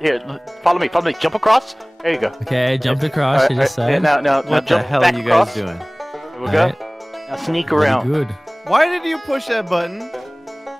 Here, follow me. Follow me. Jump across. There you go. Okay, jumped across. All to right, the all right, side. Now, now, now What the jump hell back are you guys across. doing? There we All go. right, Now sneak very around. Good. Why did you push that button?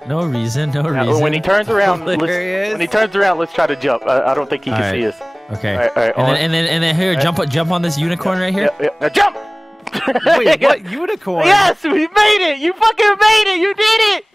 No reason. No Now, reason. when he turns around, let's, Hilarious. when he turns around, let's try to jump. I, I don't think he can All right. see us. Okay. All right, all right, and, then, and then and then here, All right. jump jump on this unicorn right here. Yeah, yeah. Now jump! Wait, what unicorn? Yes, we made it! You fucking made it! You did it!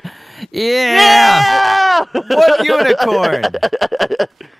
Yeah. Yeah! What unicorn?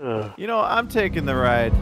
You know, I'm taking the ride.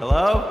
Hello?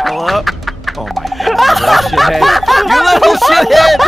Hello? Oh my god, you little shithead! You little shithead!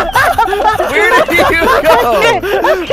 Where did you go?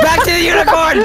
Back to the unicorn.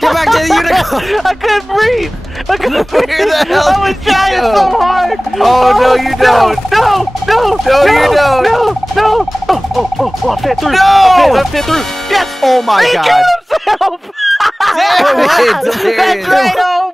Get back to the unicorn. I couldn't breathe! I couldn't breathe! Where the hell I was trying so hard! Oh, no, oh, you don't. No, no, No, you don't. Oh, oh, oh, I fit through! No! I fit, I fit through! Yes! Oh my he god. killed himself! It, That's right, Home!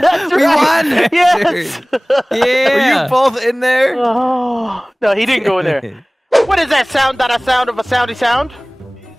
That's We right! won. Yes! Were Yeah. you both in there? Oh, no, he didn't go in there. What is that sound? That a sound of a soundy sound?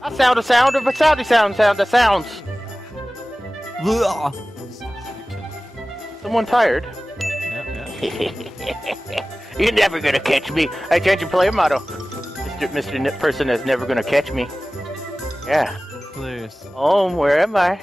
A sound, a sound of a soundy sound, sound that sounds. Someone tired? You're never gonna catch me. I change your player motto. Mr. Mr. Person is never gonna catch me. Yeah. Hilarious. Oh, where am I?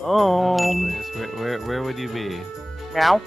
Oh, Hilarious. Where, where, where would you be? meow,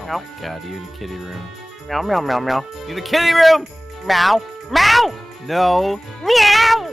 Oh Meow. my god, you in the kitty room. meow, meow, meow, meow, You in the kitty room? meow, meow, No. meow,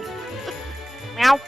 meow,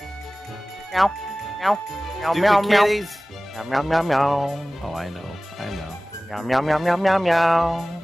meow, meow, meow, Stupid meow, meow, kitties. meow, meow, meow, meow. Oh, I know. I know. Meow meow meow meow meow meow.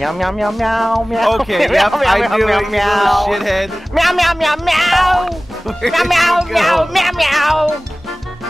Meow meow meow meow meow. Okay, meow, yep, meow, I meow, knew meow, it, you meow. little shithead. Meow meow meow meow. Meow meow meow meow meow.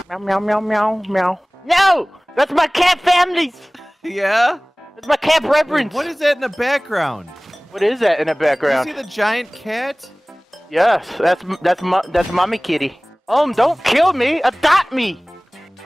Meow meow meow meow meow. No, that's my cat families. Yeah? That's my cat reverence. What is that in the background? What is that in the You background? see the giant cat? Yes, that's that's mo- that's mommy kitty. Um, don't kill me. Adopt me.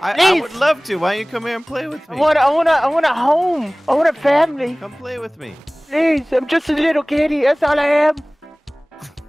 I, I would love to. Why don't you come here and play with me? I want I want a I want a home. I want a family. Come play with me. Please, I'm just a little kitty. That's all I am.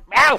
Meow.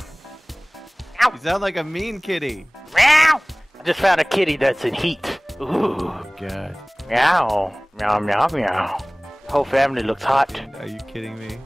Meow. You sound like a mean kitty. Meow! I just found a kitty that's in heat. Ooh. Oh, God. Meow. Meow, meow, meow. The whole family looks hot. Are you kidding me?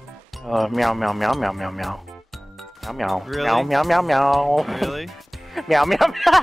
Uh, meow, meow, meow, mew, meow, meow. Meow, meow. Really? Meow, meow, meow, meow. Really? Meow, meow, meow.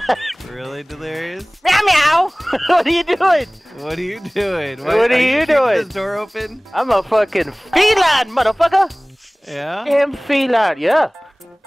Really, Delirious? meow, meow. what are you doing? What are you doing? What are you keeping doing? This door open? I'm a fucking feline, motherfucker. Yeah? Damn feline, yeah.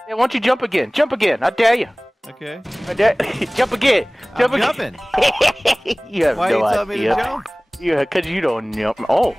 Yeah, why don't you jump again? Jump again. I dare you. Okay. I dare jump again. Jump I'm again. jumping. you have Why no you telling me to jump? Yeah, cause you don't know. Oh,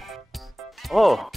oh,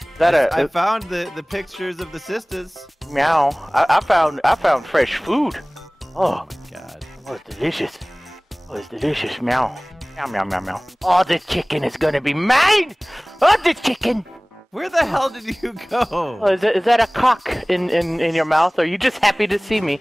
is that a, I a- uh, found the, the pictures of the sisters. meow? I, I found I found fresh food. Oh. oh, my God. oh, it's delicious. Oh, it's delicious. Meow, meow, meow, meow, meow. Oh, this chicken is gonna be mine. Oh, this chicken. Where the hell did you Oh, go? is that, is that a cock in, in in your mouth? Are you just happy to see me?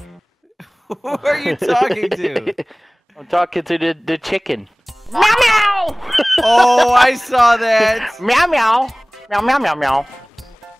Who are you talking to? I'm talking to the the chicken. Meow meow. Oh, I saw that. meow meow. Meow meow meow meow.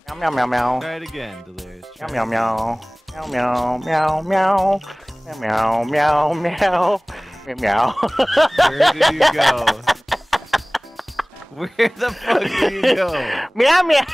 Meow meow meow meow. Try it again, Delirious. Try Meow it meow meow. Meow meow meow meow. Meow meow meow meow. Meow Where did you go? Where the fuck did you go? meow. meow.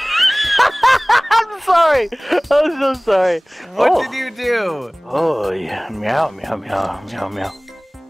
I'm sorry. I'm so sorry. What oh. did you do? Oh yeah. Meow meow meow meow meow.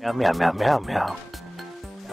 Meow meow meow meow meow.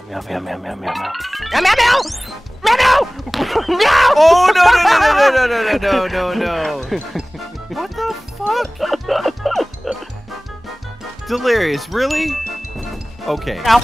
Meow meow meow meow meow meow. Meow meow meow. Meow meow. Meow. Oh no no no no no no no no no! What the fuck? Delirious, really? Okay. Meow.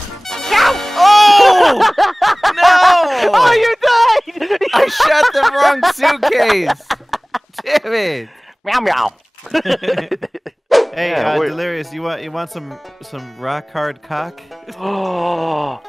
Meow. Oh no! Oh, you died. I shot the wrong suitcase. Damn it! Meow meow. Hey, Yeah, uh, Delirious, you want you want some some rock hard cock? Oh,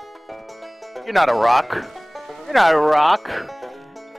you're not a rock. You're not a rock.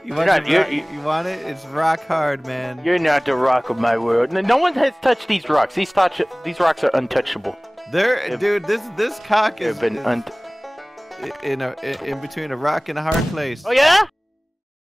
You want, not- rock- you, you want it? It's rock hard, man. You're not the rock of my world. No- one has touched these rocks. These touch these rocks are untouchable. There, If- dude. This this cock is, been is in a in between a rock and a hard place. Oh yeah?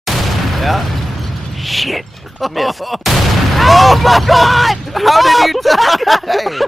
Yeah. shit. Miss. Oh, oh my god! How did you die?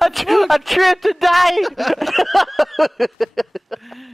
I, tri- I tripped to die.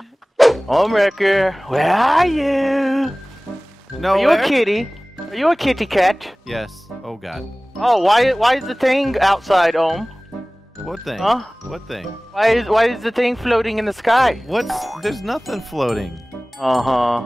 Home wrecker, where are you? No. Are you a kitty? Are you a kitty cat? Yes. Oh god. Oh, why why is the thing outside, Ohm? What thing? Huh? What thing? Why is why is the thing floating in the sky? What's? There's nothing floating. Uh huh.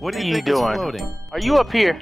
What do are you you think doing? is floating? Are you up here?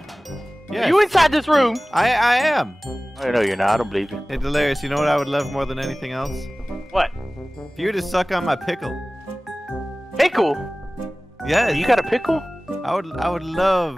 Yes. Are you inside this room? I I am. I know you're not. I don't believe you. Hey, Delirious, you know what I would love more than anything else? What? If you were to suck on my pickle. Pickle? Yes. You got a pickle? I would I would love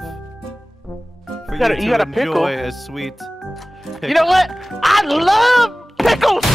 for you, got a- to you got a pickle? a sweet pickle. You know what? I love pickles.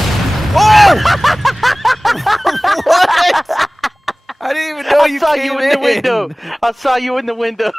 what? I didn't even know I you saw you in the window. I saw you in the window.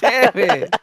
Damn it.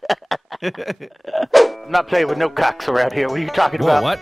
I'm not playing with no cocks around here. What are you talking Whoa, about?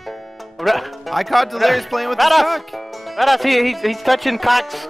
what? I caught Delirious playing with the cock. Here, he's, he's touching cocks.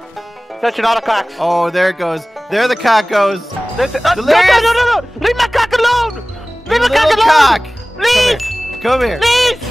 Touching all the cocks. Oh, there it goes. There the cock goes. Listen, uh, no, no, no, no, no! Leave my cock alone! Leave my cock alone! cock. Please! Come here. Please!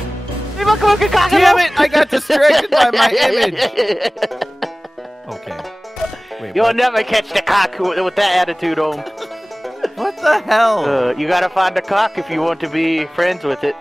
Leave my cock Damn alone! it, I got distracted by my image. Okay. Wait, You'll what? never catch the cock with, that attitude on. what the hell? Uh, you gotta find a cock if you want to be friends with it.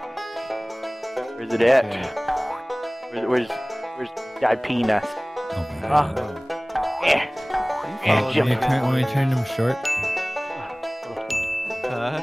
Where's it at? Okay. Where's, where's, where's Dipina? Oh my Ah. god. Yeah. You Yeah, followed me turn, when we turned him short, Huh?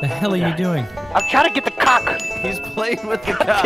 The hell are you doing? I'm trying to get the cock. He's playing with the cock.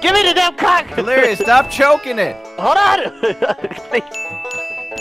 Give me the damn cock. Delirious, stop choking it. Hold on.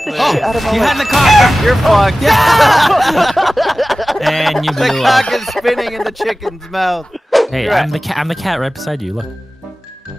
Oh, Out of my you had the cock! You're fucked. Yeah. and you blew the cock up. is spinning in the chicken's mouth. Hey, You're I'm right. the cat. I'm the cat right beside you. Look.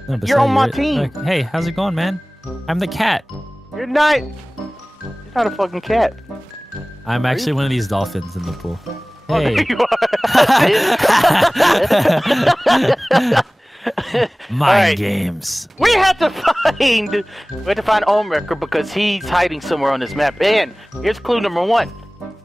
No, You're on you, my right- team. look. Hey, how's it going, man? I'm the cat. You're not. You're not a fucking cat. I'm actually one of these dolphins in the pool. Oh, there Hey, you are. mind Alright. games. we have to find. We have to find Ohmwrecker because he's hiding somewhere on this map. And here's clue number one.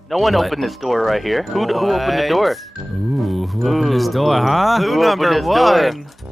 No one What? opened this door right here. Who, who opened the door? Ooh, who opened this door, huh? Who Who number opened this door?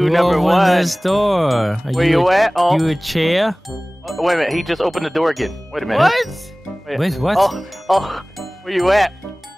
One? Clue Who number one. this door? Are Where you at? Oh. You a chair? Oh, wait a minute. He just opened the door again. Wait a minute. What? Wait. Wait, what? Oh, oh. Where you at?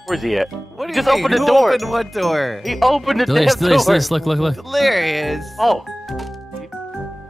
Where's he at? What do you just mean? opened the Who door. opened what door? He opened the Delirious, damn delirious, door. delirious. Look, look, look. Delirious. Oh.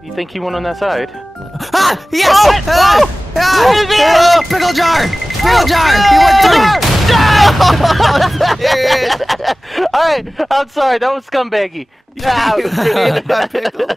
You, you think he went on that side? Ah! Yes! Oh! Ah! Oh! Ah! Where is he at? Oh, pickle jar! Pickle jar! He went through! Alright, I'm sorry, that was scumbaggy. Ah. My pickle.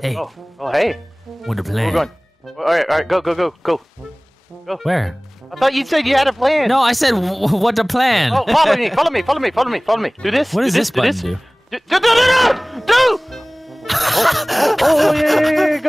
Hey, oh, oh, hey, what a we're plan. going. Alright, alright, go, go, go, go. Go. Where? I thought you said you had a plan. No, I said, w- what a plan. Oh, follow me, follow me, follow me, follow me, follow me. Do this. what do does this do button do? Do, do, do, do, do! do! Oh, oh, yeah, yeah, yeah, yeah,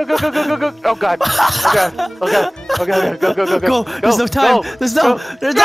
go, go, go, go, go, go. Oh, God. Oh, God. Oh, God. Oh, God. Go, go, go, go. Go! There's no time! Go. There's no! Go. There's no!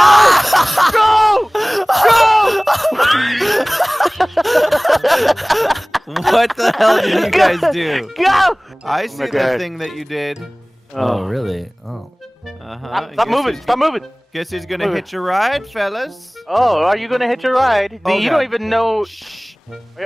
Go! Go! What the hell did you guys do? Go! I see my that God. thing that you did. Oh, really? Oh. Uh-huh. Stop, stop moving, stop moving. Guess who's gonna Moving. hitch a ride, fellas? Oh, are you gonna hitch a ride? Oh, you God. don't even know. Shh.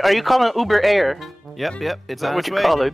Are you calling Uber Air? Yep, yep. It's Is that on what its you way. call it?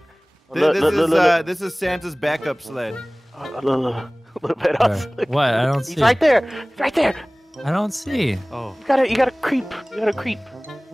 Th- Look, This look, is look, look, uh, this is Santa's backup sled. What? I don't see. He's right there. He's right there. I don't see. Oh, You gotta, you gotta creep. You gotta creep.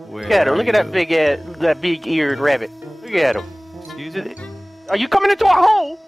where? Look at him. are Look at that big, uh, that big-eared rabbit. Look at him. Excuse me. Are you coming into our hole?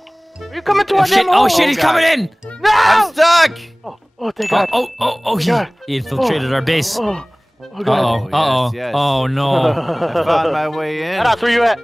Are you coming to Oh our shit! damn Oh shit! He's God. coming in! No! I'm stuck. Oh, oh, thank Oh! God. Oh! Oh! Oh! He, God. he infiltrated our base. Uh Oh, oh, oh! God. Uh oh! yes, yes. Oh no! I found my way in. Adass, where you at?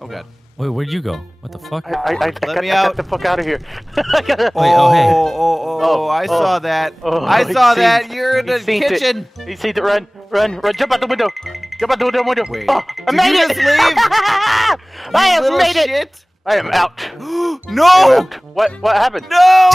Oh god. Wait, where'd you go? What the fuck? I, I, I, I, got, me I got out. the fuck out of here. Oh, Wait, oh, hey. Oh oh, oh, oh, Oh, I oh. saw that. Oh, I saw that. You're in the seen it. kitchen. You see the run, run, run! Jump out the window! Jump out the window! window. Wait, Oh, I did made you it! just leave? I have Little made it! I am out. No! What? What happened? No!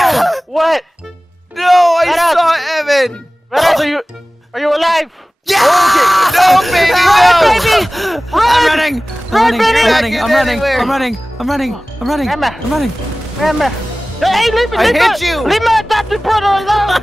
What? No! I Shut up. saw Evan. Adass, are you? Are you alive? Yeah! No, baby, Run, no! baby! I'm Run! running! I'm Run, running! baby! I'm running! I'm running! I'm running! I'm running! I'm running! Grandma. I'm running! Grandma, Hey, leave me! I leave hit my, you. Leave my adopted brother alone!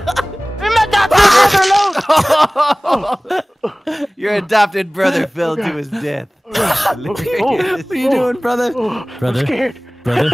leave my adopted brother alone! Your adopted brother fell to his death. Oh, What are you oh, doing, brother? Oh, I'm Brother, scared. brother,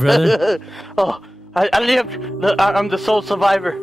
brother. Oh, I, I lived. I, I'm the sole survivor.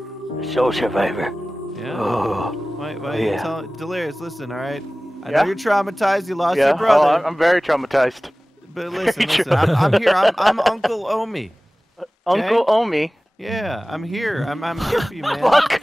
Sole survivor. Yeah. Oh, Why, why yeah. you tell Delirious, listen, all right? I Yeah? know you're traumatized. You lost yeah. your brother. Oh, I'm- I'm very traumatized. but listen, listen. I'm, I'm here. I'm, I'm Uncle Omi. Uncle Omi. Yeah, I'm here. I'm, I'm here for you, man. Fuck.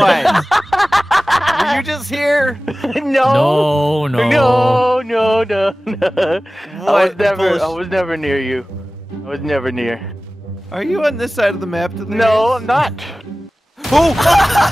What? Were you just here? no. No, no. No, no, no, no. I was What never. I was never near you. I was never near. Are you on this side of the map, Delirious? No, I'm not. Oh! How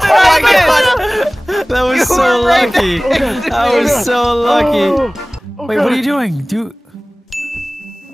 did I get? That was You so were right lucky. That was so lucky. Oh, oh Wait, what are you doing? Do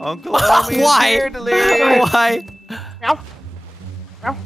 Uncle Omi Why? here, why? Meow. Meow.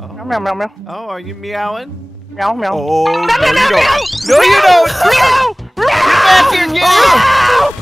Oh. Meow, meow, meow, oh, are you meowing? meow, meow. Oh, no, meow, you meow, don't. No, you don't. Meow. Get back here, kitty.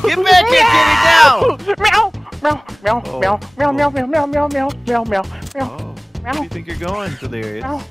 Get back here, kitty, now. Meow. Meow. Meow. Oh. Meow. Meow. Meow. Meow. Meow. Meow. Meow. Meow. Meow. Oh. Meow. Where do you think you're going, Delirious?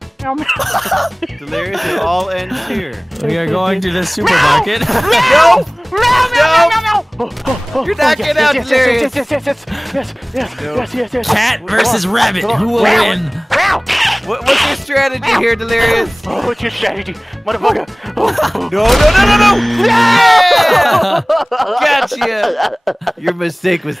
Delirious, it all ends here. We are going to the supermarket. Meow. Meow. Meow. Oh, oh, oh, You're not oh, getting yes, out, yes, Delirious. Yes. Yes. Yes. Yes. Yes. No. Yes. Yes. Yes. Cat versus rabbit. Come on. Who will Meow. win? Meow. What, what's your strategy here, Delirious? Oh, what's your strategy, motherfucker? No, no, no, no, no! Yeah! Gotcha! Your mistake was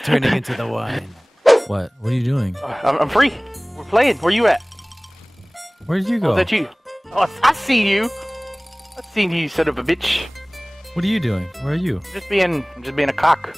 turning into the wine. What? What are you doing? I'm, I'm free. We're playing. Where you at? Where did you Oh, go? is that you? Oh, I see you. I seen you, you son of a bitch. What are you doing? Where are you? Just being, just being a cock.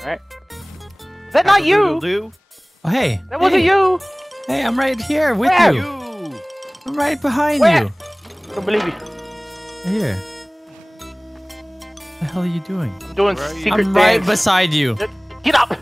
All right. Is that not you? Do Oh, hey. That wasn't you. Hey, I'm right here with Where? you. you. I'm right behind Where? you. I don't believe you. Right Here. What the hell are you doing? I'm doing Where are you? secret I'm right dance. beside you. Get up.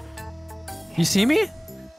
You see me?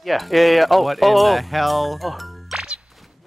Yeah, yeah, yeah. Oh, What oh, in oh. the hell? Oh.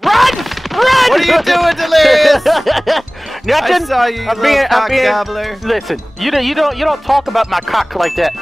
Run! Run! What are you doing, Delirious? Nothing. I saw you, you I'm little being, I'm cock being, gobbler. Listen, you don't, you don't, you don't talk about my cock like that.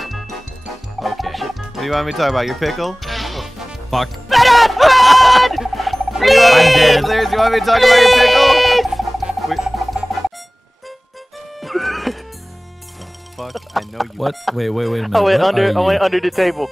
Okay. What do you want me to talk about? Your pickle? Fuck. Let us run! What do you want me to- dead. Delirious, you want me to talk about your pickle? Wait. Fuck, I know you. What? Wait, wait, wait a minute. I went What under, I went under the table.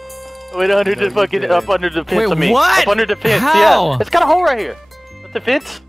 I went under No, the fucking, didn't. up under the fence Wait, of me. what? Up under the fence, How? yeah. It's got a hole right here. That's the fence?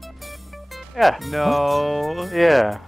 Yeah, No. yeah.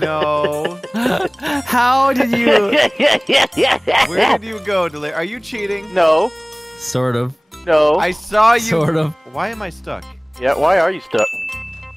No. How did you? yeah, yeah, yeah, yeah, yeah. Where did you go, Delirious? Are you cheating? No, sort of. no. I saw you. Sort of. Why am I stuck? Yeah, why are you stuck?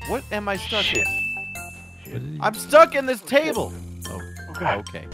What am I stuck Shit. in? What did you- I'm stuck in this table. Oh, oh Okay. okay.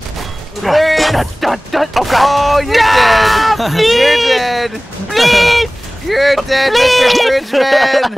Dun, dun, dun. Oh, God. Oh, you're dead! You're dead! Please! You're dead, Mr.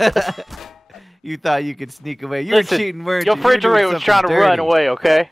Fridgeman! you thought you could sneak away. You Listen, were cheating, weren't Your you? You were refrigerator was trying to something run away, okay?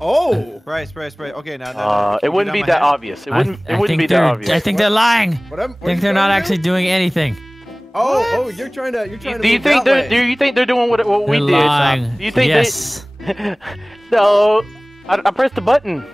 Oh, Bryce, Bryce, Bryce. Okay, now, now, Uh, it wouldn't be that head? obvious. It I, wouldn't, I it wouldn't think be that they're. obvious. I think they're lying. what am? I think they're not actually doing anything. Oh, oh, you're trying to. You're trying to. do you think that they're, way. do you think they're doing what, what we they're did? lying. Do you think yes. they? no, I, I pressed the button.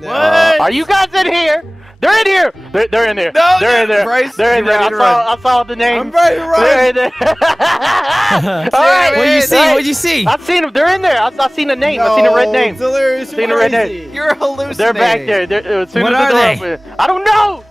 No. Uh, are you guys in here? They're in here. They're, they're in there. No, they're in there. Bryce, they're in there. I ready to saw, I saw the name. I'm ready to They're in there. All right. What you see? Hey, What you see? I've seen them. They're in there. I, I seen the name. I seen the red No, name. Delirious, Seen you're the red crazy. You're hallucinating. They're back there. They're, as soon What as the are door they? open. I don't know.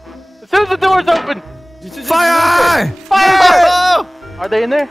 As soon as the door's open. You Fire! Fire! Oh! Are they in there?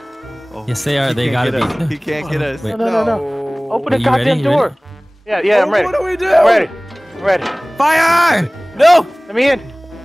Yes, they are. They gotta be. He can't get us. No, no, no, no. Open the you ready? goddamn door. ready? Yeah, yeah, I'm Oh, ready. What do we do? I'm ready. I'm ready. Fire! No! Let me in.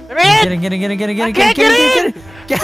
Let me Get in. in, get in, get in, get in, get in, get in, get get in, get in.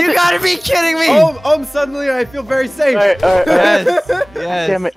You gotta be kidding me! Oh, um, suddenly I feel very safe. All right, all right, all right. Yes. Yes. Damn it.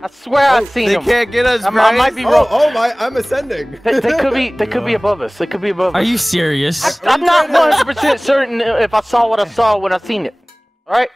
I swear I've seen They them. can't get us, I, I might be Oh, wrong. oh my! I'm ascending. They, they could be. They could be above us. They could be above Are us. you serious? I'm not 100 percent certain if I saw what I saw when I seen it. All right.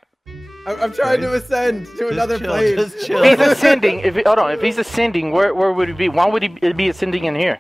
I'm, I'm trying to ascend to Just another chill, plane. Just chill. If he's ascending. If he, hold on. If he's ascending, where where would he be? Why would he be ascending in here?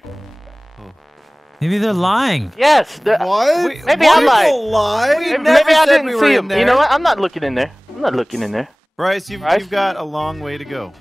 Maybe they're lying. Yes. The, What? We- Maybe I People lied. lie? We- maybe I didn't we see him. You know what? I'm not looking in there. I'm not looking in there. Bryce, you've, Bryce? you've got a long way to go.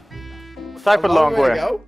Cypher A long long way to way.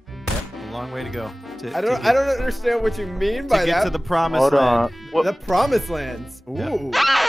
Go? A long way to go. To, I don't. to I don't understand what you mean To by get that. to the promised Hold land. on. The promised lands. Ooh, Yeah.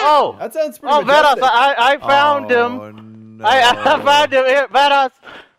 Oh! that sounds pretty Oh, Vanoss, majestic. I, I found oh, him. No. I, I found him. Here, Vanoss.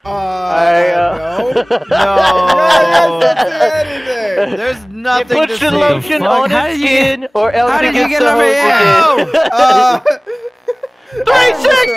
Uh, I, uh, no. No. Yes, that's anything. There's It nothing puts to the see. lotion fuck? on How his did you skin, or else how did you gets get the over hose here? again. Uh, 360!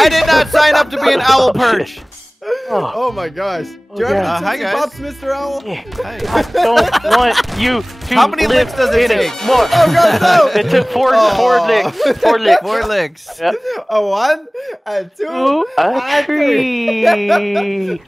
I did not sign up to be an owl perch. Oh, oh my gosh. Do you yeah. have Uh, any hi, guys. Pops, Mr. Owl? Hey. I don't want you to How many live licks does it take? More. Oh god, no! It took four, Oh. four licks. Four licks. Four licks. Yep. A one, a two, Ooh, a and three. tree.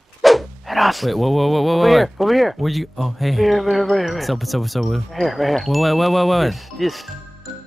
Vanoss, Wait, whoa, whoa, whoa, whoa, over whoa. here, over here. Where'd you? Oh, hey. Over here, over here, over here. What's up? What's up? What's up? Right here, right here. Wait, wait, wait, wait, wait. This,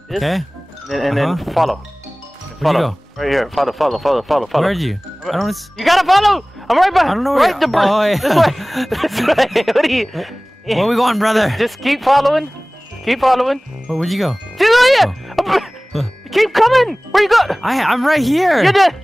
this, Okay. and then, and Uh-huh. follow. Where'd you Follow. Right here, follow, follow, follow, follow, follow. Where'd you? I don't. You gotta follow. I'm right behind. I don't know where Right you- the bird. Oh, yeah. This way. this way. What are you? Where are we going, brother? Just keep following. Keep following. Where, where'd you go? Julia! Huh. Keep coming. Where you go? I, I'm right here. You're dead.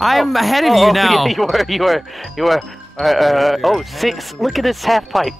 I'm ahead of Oh, you now. you were. You were. You were. Uh, uh, oh, six. Look at this half pipe.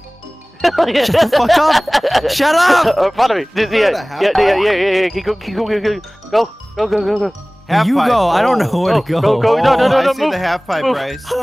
Shut the fuck up! Shut up! Uh, follow me. This- yeah, the half yeah, yeah, yeah, yeah, yeah. Keep go, keep go, keep go, go, go, go, go, go. Half you pipe. go. I don't know Oh. where Oh, to go. go, go, no, no, no, I no, see move. the half pipe, Move. Bryce. I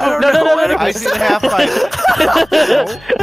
don't No, know no, no, where no, to no. I see the half pipe.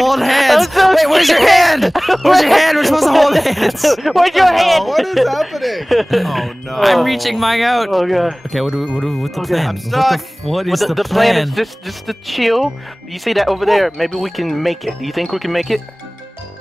Hold hands. I'm so Wait, where's your hand? Where's your hand? We're supposed to hold hands. Where's your hand? What is happening? Oh no. I'm reaching mine out. Oh god. Okay, what do we, what do we, what's the Okay, plan? I'm What the stuck. f- what is Well, the, the, the plan is just just to chill. You see that over there? Maybe we can make it. Do you think we can make it?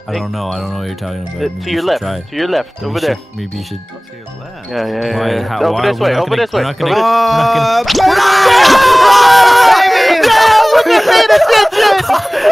I don't know. I don't know what you're talking about. Maybe to your should left. Try. To your left. Maybe over you there. maybe you should. To your left. Yeah, yeah, yeah. Why- yeah. how- over why- this way. Over gonna- this way. we're not gonna- over this- Uh,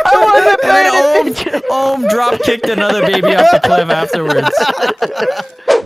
I wasn't paying attention. Ohm, Ohm drop kicked another baby off the cliff afterwards.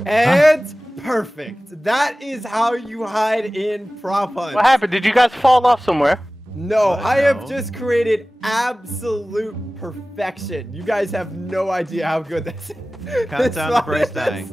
and perfect. That is how you hide in prop hunt. What happened? Did you guys fall off somewhere? No, What? I have just created absolute perfection. You guys have no idea how good this is. Countdown to Bryce dying.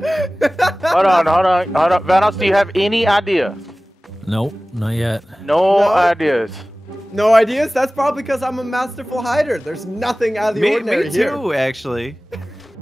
Hold on, hold on, hold on. Vanoss, do you have any idea? Nope, not yet. No, No. ideas. No ideas? That's probably because I'm a masterful hider. There's nothing out of the Me, ordinary me here. too, actually.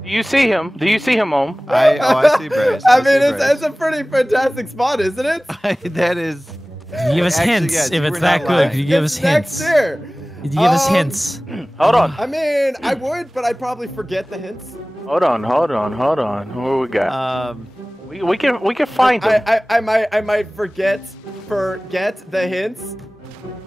Do you see him? Do you see him, Ohm? I oh I see Bryce. I see mean, it's, Bryce. it's a pretty fantastic spot, isn't it? that is. Can you give us Actually, hints yes, if it's that good? lying. Can you give It's us hints? here. Can you give us Um, hints? Hold on, I mean, I would, but I'd probably forget the hints. hold on, hold on, hold on. Who we got? Um. we, we can we can find I, him. I, I might I might forget forget the hints.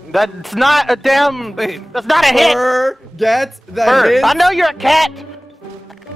That's not a damn. That's not a hit. Forget the Bird. hints. I know you're a cat.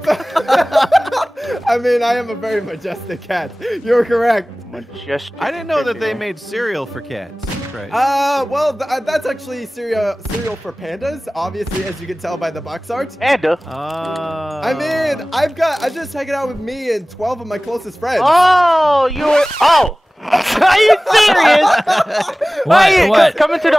I mean, I am a very majestic cat. You're correct. Majestic. I didn't know that they made cereal for cats. Right. Uh, well, th- uh, that's actually cereal cereal for pandas. Obviously, as you can tell by the box art. Panda. Uh, I mean, I've got I'm just hanging out with me and 12 of my closest friends. Oh, you were. Oh. Are you serious? What? Hey, What? Come into the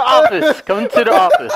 office. Come into the office.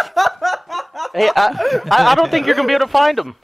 Hey, I, I, I don't think you're gonna be able to find him.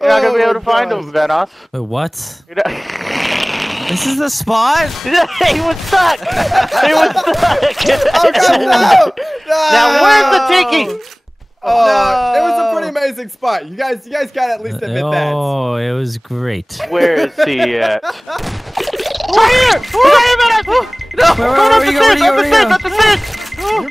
You're not gonna be Oh able to my find gosh. him, Vanoss. Wait, what? You're not- This is the spot? he was stuck. He was stuck. Oh, God, no! No! now where's the tiki? Oh, no. it was a pretty oh. amazing spot. You guys, you guys gotta at least admit that. Oh, it was great. Where is he at? right here! Right here, Vanoss! No, Where- where- go where up you the go, stairs, where up you the go, stairs, up the stairs. You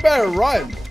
better run. Where?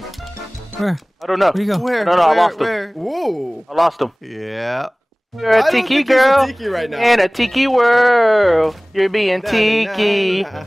I don't know. Where'd you go? Where? No, no, I where, lost him. where? Ooh. I lost him. Yeah. You're I a don't tiki think he's a girl tiki right now. in a tiki world. You're being Na, na, tiki. na.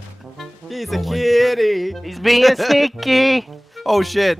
He's a Oh my- kitty. He's being sneaky. Oh shit.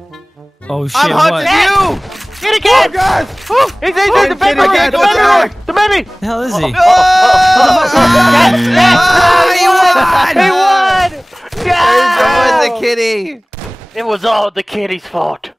Oh shit! I'm what? hunting you. Get a Oh cat! God! Woo! He's, he's, he's Oh, the baby! kitty The baby! back. The baby! The hell is he? Cat! Ah, Cat! He won! Yeah! That was the kitty. It was all the kitty's fault.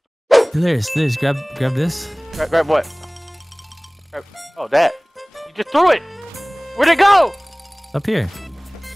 There's, there's. Grab, grab this. Grab, grab what? Grab- oh, that. You just threw it. Where'd it go? Up here.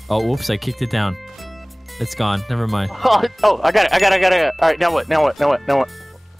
Oh, whoops! I kicked it down. It's gone. Never mind. Oh, oh, I got it. I got it. I got it. All right, now what? Now what? Now what? Now what?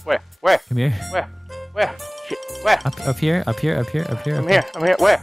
Where? Where? Come here. Where? Where? Shit. Where? Up, up here. Up here. Up here. Up here. I'm up here. I'm here. Where?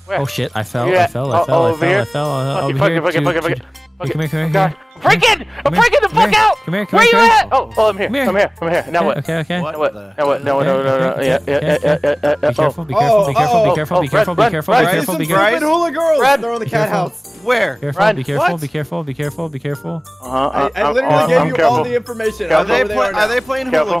Where? Oh shit! I fell. Yeah. I fell. I Oh, fell. oh, I fell. I fell. Uh, Fuck it, over fuck here. it, fuck it, fuck it, fuck to- it. Come here, come here, God. come here. Freaking! I'm Come here, freaking the come fuck here, out! come here, come Where here, you come at? Oh, oh, I'm here. Come here. I'm here. I'm here. Now what? Okay, okay. Now what? Now what? No, no, no, no. Yeah, yeah, yeah, yeah, yeah, yeah. Be careful, be careful, be careful, be careful, be careful, be careful, be careful, be I careful, some be stupid careful. hula girls. They're on the cat house. Where? Careful, Run. be careful, be careful, be careful. Uh-huh. I, I literally gave you all the information. Are they, I know where play, they are they now. playing hula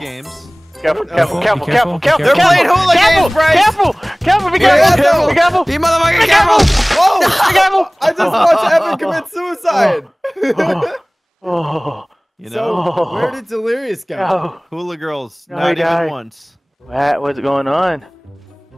games? Careful, Careful, careful, be careful, careful, careful, be careful, careful. They're playing hula careful, games, Bryce. Careful, careful, be Yeah, careful, no. be careful, Be motherfucking be careful. Whoa! Be careful. I just watched Evan commit suicide. Oh. oh, You so, know, where did Delirious go? oh. hula girls, No, not he even died. once. What? What's going on?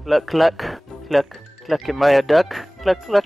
Cluck, cluck, cluck, cluck. Am I a duck? Cluck, cluck.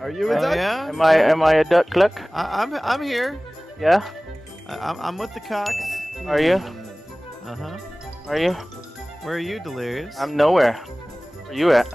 Are you a Oh, duck? yeah? Am I? Am I a duck? Cluck. I, I'm I'm here. Yeah. I, I'm I'm with the cocks. Are you? Uh huh. Are you? Where are you, Delirious? I'm nowhere. Where are you at?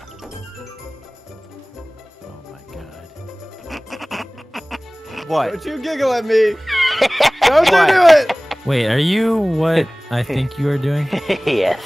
Oh my god. what? Don't you giggle at me. Don't you do it. Wait, are you what I think you are doing? yes.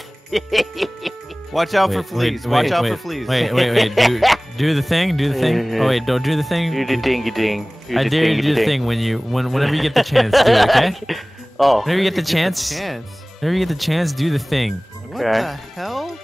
Watch out Wait, for fleas. wait, Watch wait, out wait, for fleas. Wait, wait, wait. Do, do the thing. Do the thing. Oh wait, don't do the thing. Do thing. the dingy ding. Do I dare you to do the thing when you when whenever you get the chance. Do it, okay? Oh. Whenever you get the Get chance, chance. Whenever you get the chance, do the thing. What the hell?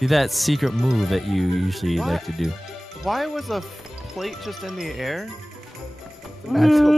Do that secret move that you usually What? like to do. Why was a plate just in the air? Magical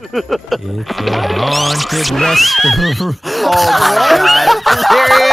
It's a haunted restroom. Oh my god.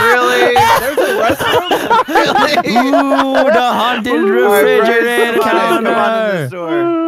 Really? There's a restroom. really? Ooh, the haunted refrigerator Come on counter.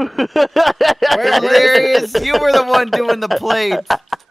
In the store. Where, where, Hilarious. You were the one doing the plate.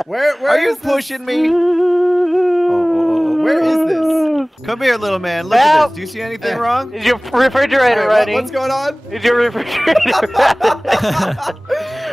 where, where Are you is this? pushing me? Where is this? Come here, little man. Look Help. at this. Do you see anything wrong? Is your refrigerator Alright, what- running? what's going on? Is your refrigerator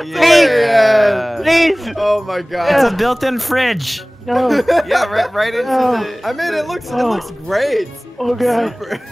Yeah. Please. Oh my God! It's a built-in fridge. No. Yeah, right, right into the. I mean, it looks it looks great. Oh god. Super,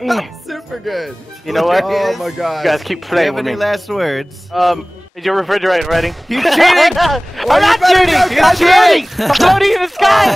super good. You know what? Oh my You god. guys keep Do you playing have with any me. last words? Um, is your refrigerator running? He's cheating. I'm you not cheating. go I'm cheating. I'm floating in the sky.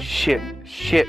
shit. Shit.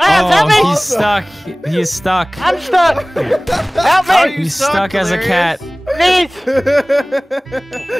Ryan, help Oh, me! he's stuck. He is stuck. I'm stuck. Help How are me, He's stuck, stuck as a cat. Delirious? please.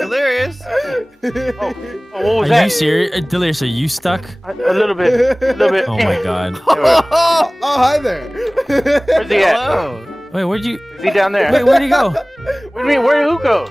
Hilarious. Oh, what was Are that? you serious? Uh, Delirious, are you stuck? A, a little bit. A little bit. Oh my god. oh, oh, hi there. Where's he at? Hello. Wait, where'd you? Is he down there? Wait, where'd he go? What do you mean? Where did who go?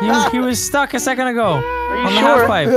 He, he was stuck a second ago Are you on the sure? half pipe.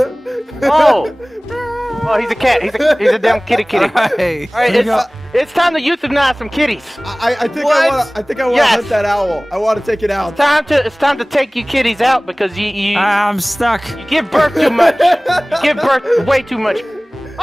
Oh. Oh, he's a cat. He's a he's a damn kitty kitty. All Right. right, it's, go? it's time to euthanize some kitties. I, I think I What? want. I think I want to Yes. hunt that owl. I want to take it out. Time to it's time to take you kitties out because you you, I'm stuck. you give birth too much. You give birth way too much.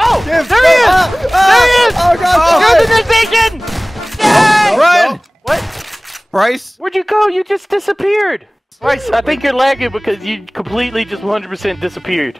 Oh, Give- there he is! Ah, there he is! ah, Oh god! Euthanization! Yay! Run! What? Bryce. Where'd you go? You just disappeared. Bryce, I think you're lagging because you completely just 100% disappeared.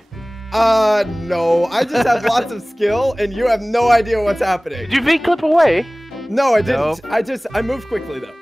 Uh, no. I just have lots of skill, and you have no idea what's happening. Did you V-clip away? No, I didn't. Nope. I just I moved quickly though.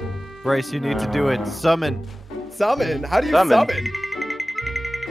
Bryce, you need to do it. Summon. Summon? How do you Summon. summon?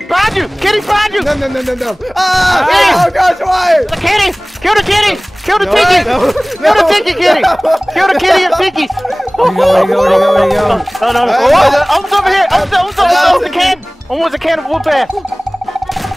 Find you! Kitty, find you! No, no, no, no, no. Ah! Ah! Oh gosh, why? The kitty! Kill the kitty! Kill the No, tiki! no, Kill the no, tiki kitty! no. Kill the kitty and tikis! Where'd he go? Where'd he go? Where'd he go? Where'd he go? Oh no! Hey, Oh, hey. almost over here! Almost, almost, almost, Hey, almost a hey. can! Almost a can of whoop ass!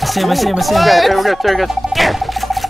I see him. I see him. I see him. Okay, there we go, there we go.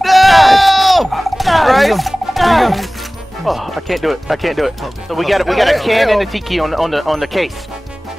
No! Bryce! Bryce. Oh, I can't do it. I can't do it. So we got we got a can and a tiki on the on the on the case.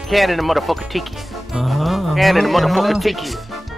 Can and a motherfucker tiki. Uh-huh. Can and the uh-huh, motherfucker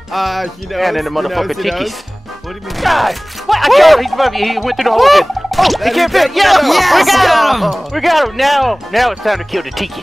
uh-huh. Uh, you know. Can and the motherfucker tiki. What do you mean? God! What? I killed him. He's above you. He went through the hole again. Oh, he can't fit. Yeah, definitely- we got him. got him. We got him. Now, now it's time to kill the tiki.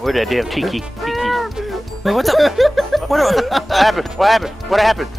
Where that damn tiki? Tiki. Wait, what's up? What? What happened? What happened? What happened?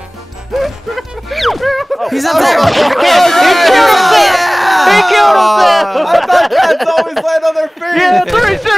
He's up there. He killed himself. He killed himself. I thought cats always land on their feet. Yeah, 360.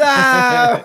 Ah!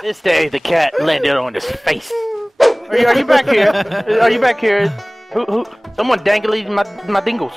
This day, the cat landed on his face. Are you, are you back here? Are you back here? Who, who? Someone dangling my my dingles.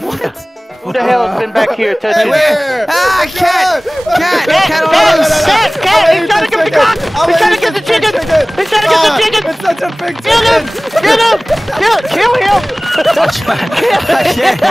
What? Who the hell has been back here touching? Where? Ah, cat! Cat! Cat, Cat cat, cat, cat! He's trying to get the cock! He's trying to get the chicken! He's trying to get the chicken! It's such a big Kill him! Kill him! Kill, kill him! I can't.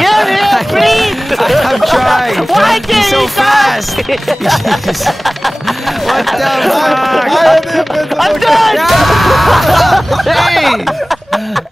Kill him, please! I'm trying. Why He's can't so fast. what the fuck? I am the invincible I'm done! Hey!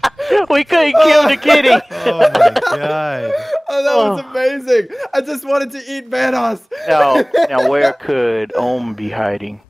We couldn't kill the kitty. Oh my god. Oh, that was oh. amazing. I just wanted to eat Vanoss. Now, now, where could Ohm be hiding?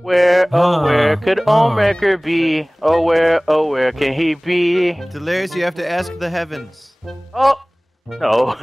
Where, oh, where ah. could Ohm Wrecker be? Oh, where, oh, where can he be? Delirious, you have to ask the heavens. Oh, no.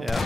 Yeah.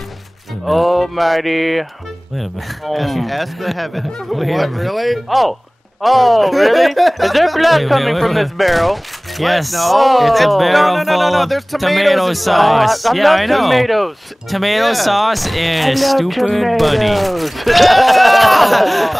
Almighty Wait a minute. Ask, ask the heavens. Wait What, really? Oh, oh, really? Is there blood Wait, coming wait, from wait. this barrel? Yes. No, it's a Oh. barrel No, no, no, no, no, there's tomatoes tomato sauce. Oh, I yeah, love I know. tomatoes. Tomato Yeah. sauce and I a love stupid bunny. tomatoes.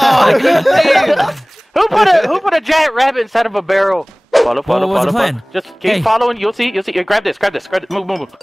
Oh, good thing. who put a who put a giant rabbit inside of a barrel? Follow, follow, was the follow, plan? follow. Just keep Hey. following. You'll see. You'll see. Grab this. Grab this. Grab this. Move, move, move.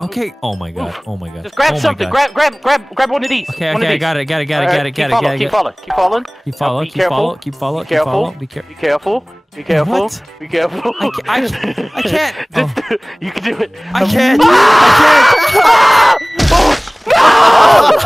Okay. Oh my god. Oh my god. Just grab oh something. God. Grab, grab, grab, grab one of these. Okay, one okay, of I these. got it, got it, got it, got it, got it, got following, it, Keep got following. Keep following. Keep follow, Be keep careful. follow, keep follow, Be careful. Be careful. Be careful. Be careful. What? Be careful. I ca- I- I can't. Just, oh. you can do it. I can't. I can't. oh,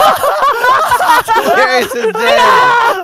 Delirious is dead.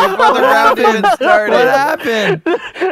No! Brother round even can't. started. What happened?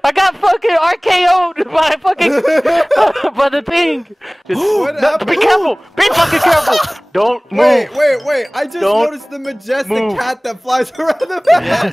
I got fucking RKO'd by fucking by the thing. Just, What no, be careful. Be fucking careful. Don't move. Wait, wait, wait. I just Don't noticed the majestic move. cat that flies around the map.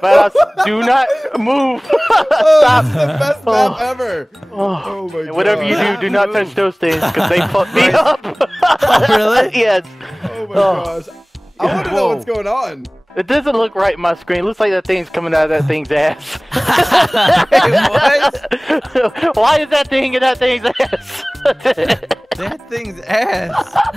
But I- do not move. Oh, Stop. this is the best Oh. map ever. Oh. Oh my And whatever you do, do not touch those things because they fuck me up. Oh, really? yes. Oh my Oh. gosh. I want to know what's going on. It doesn't look right in my screen. It looks like that thing's coming out of that thing's ass. what? Why is that thing in that thing's ass? That thing's ass.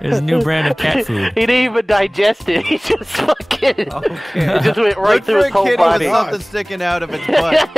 There's a new brand of cat food. he didn't even digest it. He just fucking. Okay. It just went right Look through for his a whole kitty body. with something sticking out of its butt.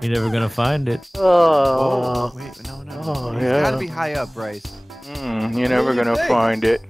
You're never gonna find it. Oh. Oh, wait, no, no. Oh, It's yeah. gotta be high up, Bryce. Mm, you're do never you gonna think? find it.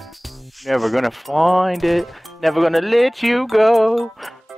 Never gonna find it. Never gonna let you go.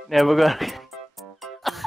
Never gonna.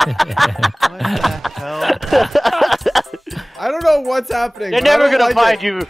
What the hell? I don't know what's happening. They're never gonna like find it. you.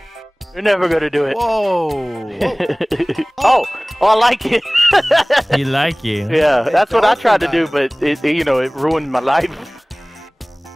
They're never gonna do it. Whoa. Oh. oh, oh, I like it. You like it? yeah, that's what I tried to do, but it, it, you know, it ruined my life.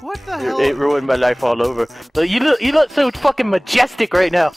What the hell? it ruined my life all over. Look, you look, you look so fucking majestic right now.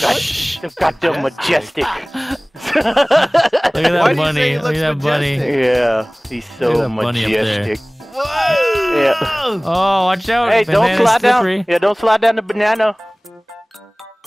God, got goddamn majestic. Look at that do you say bunny. Look at that bunny. yeah, he's so bunny majestic. Whoa! Yeah. Oh, watch out! Hey, don't slide slippery. down. Yeah, don't slide down the banana.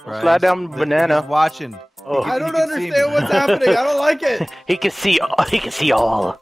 Bryce, slide down the he's banana. watching. Oh, I don't You can see understand what's happening. I don't like it. he can see. All, he can see all.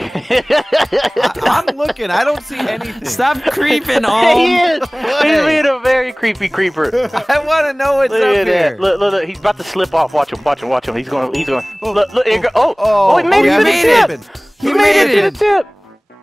I, I'm looking. I don't see anything. Stop creeping he on. is. What? He's being a very creepy creeper. I want to know what's Look up here. that. Look, look, look. He's about to slip off. Watch him. Watch him. Watch him. He's going. He's going. Oh, look, look. Here you go. Oh, Oh, oh, he made yeah, it to the tip. He, He made, made it to the tip.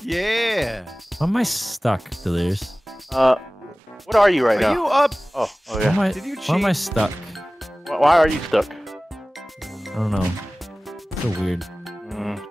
Yeah. Why am I stuck, Delirious? Uh, what are you right Are now? Are you up? Oh, oh Why yeah. am I, Did you cheat? why am I stuck? Why, why are you stuck? I don't know. So weird. Mm.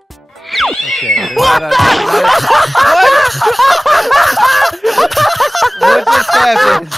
Okay. there's not a- what? what just happened?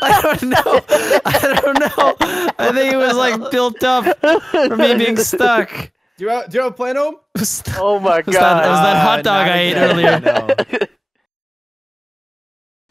I don't know. I don't know. I think it was like built up from me being stuck. Do you have, do you have a plan home? It was that, Oh my it was that, it was that Uh, hot dog not I ate exactly, earlier. no.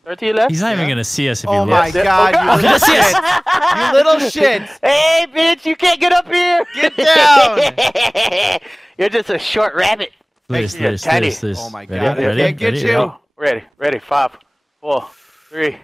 Start to your left. He's not even gonna see us if Oh he my looks. Yeah. god, Oh, you little shit! You little shit! Hey, bitch! You can't get up here. Get down! You're just a short rabbit. Delirious, Yeah, delirious, tiny. delirious, delirious. Oh my Ready? God, I Ready? can't get Ready? you. Ready? Oh, ready, ready. Five, four, three,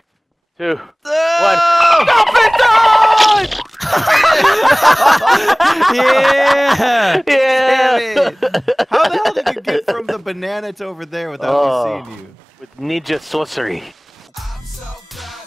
two, one. Stop it, time! Yeah. Yeah. Damn it! How the hell did you get from the banana to over there without Oh. me seeing you? With ninja sorcery. So proud